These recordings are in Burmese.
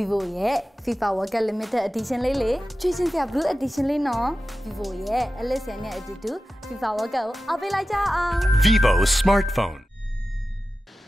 Vivo ရဲ့ FIFA World Cup Limited Edition လေးလေချွေးချင်းစရာ Blue Edition လေးနော် Vivo ရဲ့ Alice နဲ့အတူတူ FIFA World Cup ကိုအားပေးလိုက်ကြအောင် Vivo smartphone.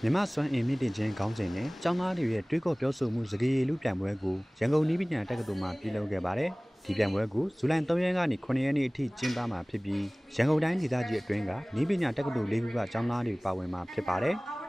မြမစွမ်းအင်မြင့်တင်ခြင်းခေါင်းစဉ်နဲ့ကျောင်းသားတွေရဲ့တွေးခေါ်ပြောဆိုမှုစကားရည်လူပြိုင်ပွဲကိုရန်ကုန်နည်းပညာတက္ကသိုလ်မှာပြုလုပ်ခဲ့ပါတယ်။ဒီပြိုင်ပွဲကိုဇူလိုင်3ရက်ကနေ9ရက်နေ့အထိကျင်းပမှာဖြစ်ပြီးရန်ကုန်တိုင်းဒေသကြီးအတွင်းကနည်းပညာတက္ကသိုလ်၄ခုကကျောင်းသားတွေပါဝင်မှာဖြစ်ပါတယ်။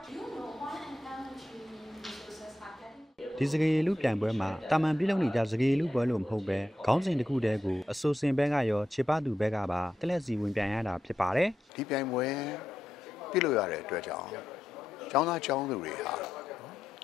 ဒီစကေးလူပြိုင်ပွဲမှာတာမန်ပြုလုပ်နေကြစကေးလူပွဲလို့မဟုတ်ပဲခေါင်းစဉ်တစ်ခုတည်းကိုအဆိုစင်ဘက်ကရောခြေပသူဘက်ကပါတက်လက်စီဝင်ပြိုင်ရတာဖြစ်ပါတယ်ဒီပြိုင်ပွဲပြည့်လို့ရတဲ့အတွက်ကြောင့်ကျောင်းသားကျောင်းသူတွေဟာ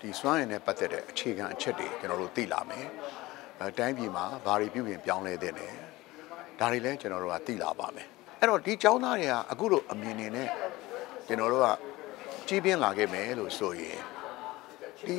ဒီစွမ်းရည်နဲ့ပတ်သက်တဲ့အခြေခံအချက်တွေကျွန်တော်တို့သိလာမယ်အဲတိုင်းပြည်မှာဘာတွေပြုပြင်ပြောင်းလဲတဲ့လဲဒါတွေလည်းကျွန်တော်တို့ကသိလာပါမယ်အဲ့တော့ဒီကျောင်းသားတွေကအခုလိုအမြင်နေနဲ့ကျွန်တော်တို့ကကြီးပြင်းလာခဲ့မယ်လို့ဆိုရင် ဒီ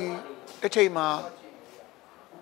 တစ်ချိန်မှာ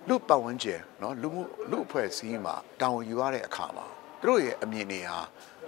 လူပတ်ဝန်းကျင်เนาะလူမှုလူအဖွဲ့အစည်းမှာတာဝန်ယူရတဲ့အခါမှာသူတို့ရဲ့အမြင်တွေဟာ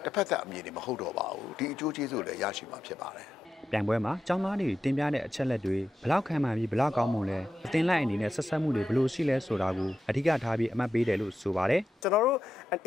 တစ်ဖက်သက်အမြင်တွေမဟုတ်တော့ပါဘူးဒီအကျိုးကျေးဇူးလည်းရရှိမှာဖြစ်ပါတယ် ပြိုင်ပွဲမှာကျောင်းသားတွေတင်ပြတဲ့အချက်လက်တွေဘလောက်ခံမှန်ပြီးဘလောက်ကောင်းမွန်လဲအတင်လိုက်အနေနဲ့ဆက်ဆက်မှုတွေဘယ်လိုရှိလဲဆိုတာကိုအဓိကထားပြီးအမှတ်ပေးတယ်လို့ဆိုပါတယ်ကျွန်တော်တို့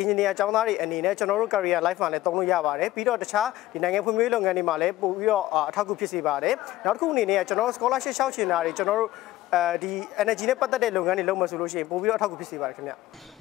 engineer ကျောင်းသားတွေအနေနဲ့ကျွန်တော်တို့ career life မှာလည်းသုံးလို့ရပါတယ်ပြီးတော့တခြားဒီနိုင်ငံဖွံ့ဖြိုးရေးလုပ်ငန်းတွေမှာလည်းပို့ပြီးတော့အထောက်အကူဖြစ်စေပါတယ်နောက်တစ်ခုအနေနဲ့ကျွန်တော်တို့ scholarship ရှောက်ချင်တာတွေကျွန်တော်တို့ အဲဒီ energy နဲ့ပတ်သက်တဲ့လုပ်ငန်းတွေလုပ်မှဆိုလို့ရှိရင်ပို့ပြီးတော့အထောက်အကူဖြစ်စေပါတယ်ခင်ဗျ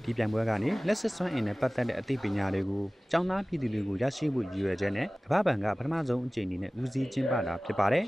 ဒီပြိုင်ပွဲကနေလက်စစ်စွမ်းအင်နဲ့ပတ်သက်တဲ့အသိပညာတွေကိုကျောင်းသားပြည်သူတွေကိုရရှိဖို့ရည်ရွယ်ချက်နဲ့ကမ္ဘာ့ဘဏ်ကပထမဆုံးအကြိမ်အနေနဲ့ဦးစီးကျင်းပတာဖြစ်ပါတယ်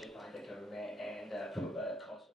and uh,